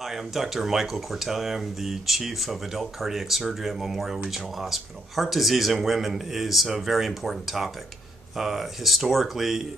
Hi, I'm Dr. Michael Cortelli. I'm the Chief of Adult Cardiac Surgery at Memorial Regional Hospital. Heart disease in women is a very important topic. Uh, historically,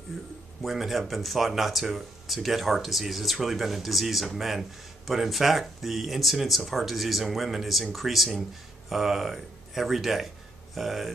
women have been thought not to, to get heart disease. It's really been a disease of men. But in fact, the incidence of heart disease in women is increasing uh, every day. Uh,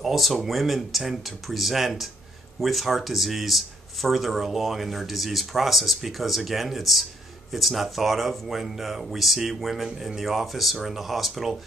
also, women tend to present with heart disease further along in their disease process because, again, it's it's not thought of when uh, we see women in the office or in the hospital.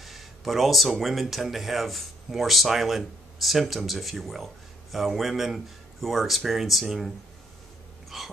But also, women tend to have more silent symptoms, if you will. Uh, women who are experiencing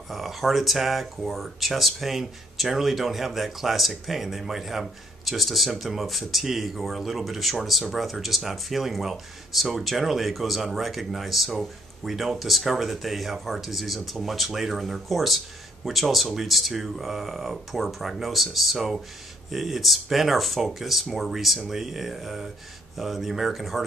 uh, heart attack or chest pain generally don't have that classic pain. They might have just a symptom of fatigue or a little bit of shortness of breath or just not feeling well. So generally it goes unrecognized. So we don't discover that they have heart disease until much later in their course which also leads to uh, poor prognosis. So it's been our focus more recently. Uh, uh, the American Heart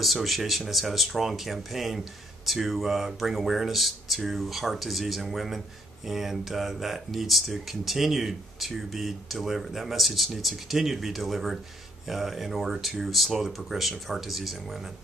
Association has had a strong campaign to uh, bring awareness to heart disease in women, and uh, that needs to continue to be delivered. That message needs to continue to be delivered in order to slow the progression of heart disease in women.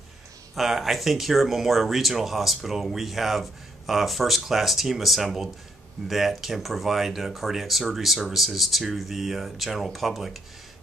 I think here at Memorial Regional Hospital, we have a first class team assembled that can provide uh, cardiac surgery services to the uh, general public.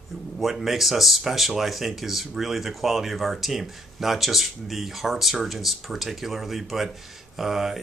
What makes us special, I think, is really the quality of our team. Not just the heart surgeons, particularly, but uh,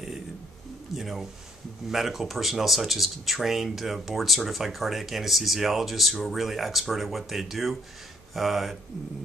you know, medical personnel such as trained, uh, board-certified cardiac anesthesiologists who are really expert at what they do, uh,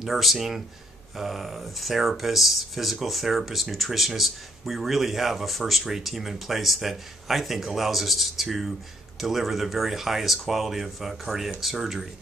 nursing uh, therapists, physical therapists, nutritionists. We really have a first rate team in place that I think allows us to deliver the very highest quality of uh, cardiac surgery.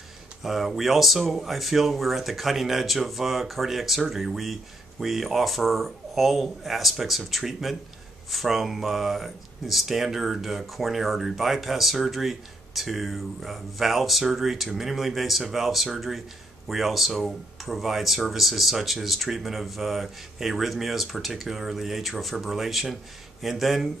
Uh, we also, I feel, we're at the cutting edge of uh, cardiac surgery. We, we offer all aspects of treatment from uh, standard coronary artery bypass surgery to valve surgery to minimally invasive valve surgery we also provide services such as treatment of uh, arrhythmias, particularly atrial fibrillation. And then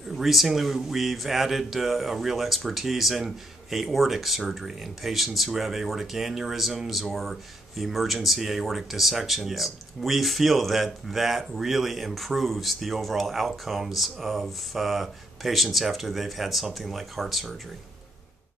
recently we've added uh, a real expertise in aortic surgery in patients who have aortic aneurysms or emergency aortic dissections. Yeah. We feel that that really improves the overall outcomes of uh, patients after they've had something like heart surgery.